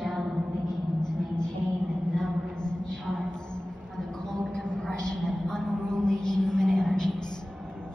shell of thinking to maintain the numbers and charts are the cold compression of unruly human energies,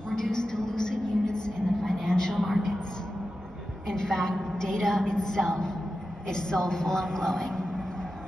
reduced to lucid units in the financial markets. In fact, data itself is soulful and glowing,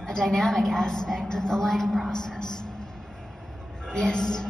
a dynamic aspect of the life process. This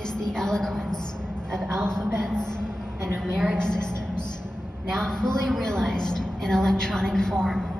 is the eloquence of alphabets and numeric systems, now fully realized in electronic form,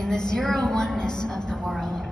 in the zero oneness of the world.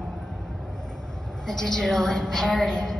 The digital imperative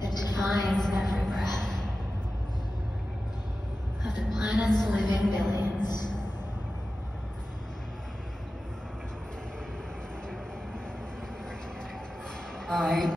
that defines every breath of the planet's living billions. I